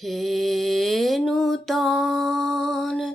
হে নূতন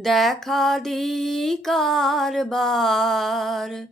দেখা দি কারবার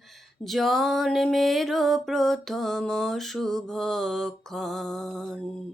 জন্মের প্রথম শুভক্ষণ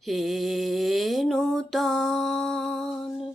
হে নূতন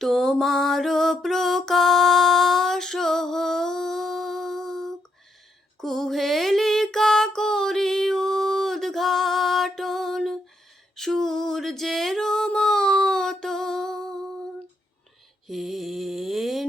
তোমার প্রকাশ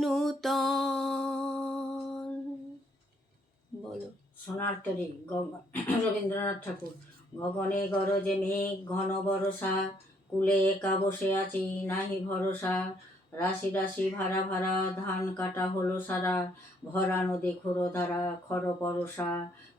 নূতন বলো। সোনার তরী রবীন্দ্রনাথ ঠাকুর। গগনে গরজে মেঘ, ঘন বরষা, কুলে একা বসে আছি, নাহি ভরসা। রাশি রাশি ভাড়া ভাড়া, ধান কাটা হলো সারা। ভরা নদী খুঁড়ো ধারা খর পরশা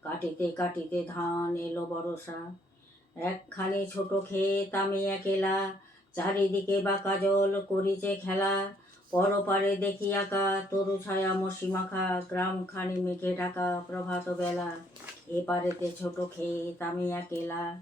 কাটিতে কাটিতে ধান এলো বরষা একখানি ছোট ক্ষেত আমি একেলা, চারিদিকে বাঁকা জল, করিছে খেলা। পরপারে দেখি আঁকা তরু ছায়া মসি মাখা গ্রাম খানি মেঘে ঢাকা প্রভাত বেলা। এপারেতে ছোট ক্ষেত আমি একেলা।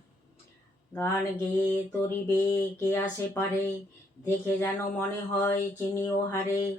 গান গেয়ে তরিবে, কে আসে পারে? দেখে যেন মনে হয় চিনি ও হারে।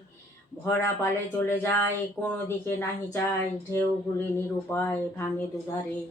ভরা পালে চলে যায়, কোনো দিকে নাহি চায় ঢেউগুলি নিরুপায় ভাঙে দুধারে।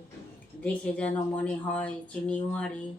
দেখে যেন মনে হয় চিনি ও হারে।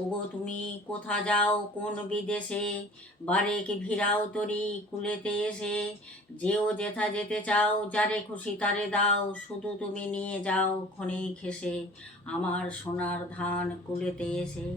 ওগো তুমি কোথা যাও, কোন বিদেশে? বারেক ভিড়াও তরি কুলেতে এসে? যেও যেথা যেতে চাও, যারে খুশি তারে দাও, শুধু তুমি নিয়ে যাও ক্ষণে খেসে আমার সোনার ধান কুলেতে এসে।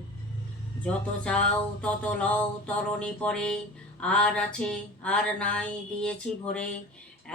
যত চাও তত লও তরণী পরে, আর আছে আর নাই দিয়েছি ভরে।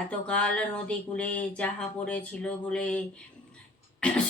এতকাল নদী কূলে যাহা পড়েছিল বলে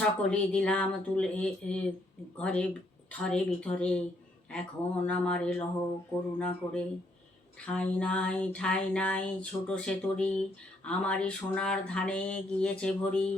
সকলেই দিলাম তুলে ঘরে থরে ভিতরে এখন আমার এলহ করুণা করে। ঠাই নাই ঠাই নাই ছোট সে তরি, আমারই সোনার ধানে গিয়েছে ভরি।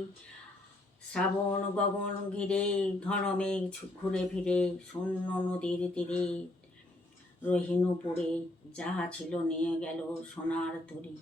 শ্রাবণ গগন ঘিরে, ঘন মেঘ ঘুরে ফিরে, শূন্য নদীর তীরে। রহিনুপুরে যাহা ছিল নিয়ে গেল সোনার তরি।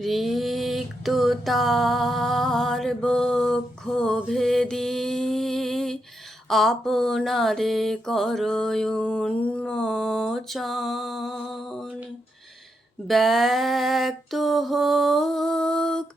রিক্ত তার বক্ষ ভেদি আপনারে করুন্মোচন ব্যক্ত হোক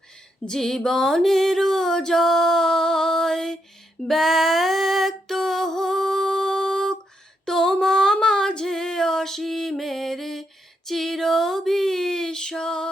জীবনের জয়, ব্যক্ত হোক তোমা মাঝে অসীমের চিরবিষয়।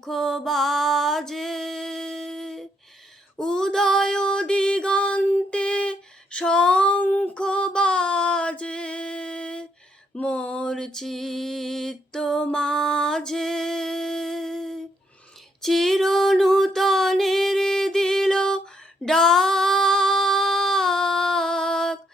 শঙ্খ বাজে। উদয় দিগন্তে শঙ্খ বাজে। মোর চিত্ত মাঝে। চিরনূতনের দিল ডাক।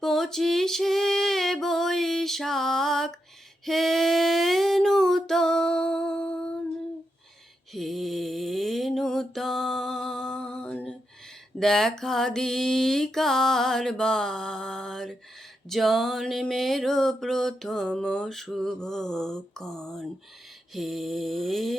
পঁচিশে বৈশাখ, হে হে নূতন দেখা দি কারবার জন্মের প্রথম শুভক্ষণ হে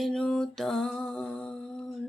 নূতন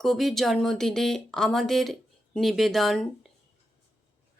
কবির জন্মদিনে আমাদের নিবেদন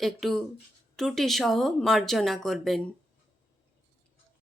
একটু ত্রুটিসহ মার্জনা করবেন।